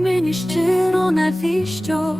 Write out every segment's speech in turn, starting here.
мені щиро, навіщо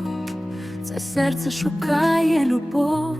це серце шукає любов,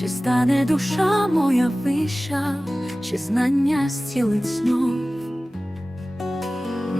чи стане душа моя вища, чи знання зцілить знов.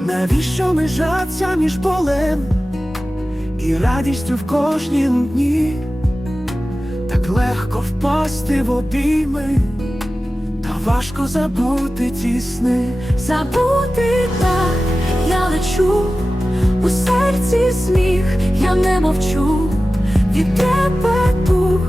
Навіщо лежаться між болем і радістю в кожнім дні? Так легко впасти в обійми, та важко забути ті сни. Забути я у серці сміх, я не мовчу, від тебе дух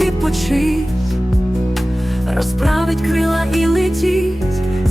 відпочить, розправить крила і летіть,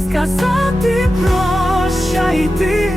сказати прощай ти,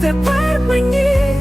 тепер мені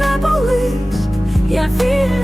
не болить, я вірю.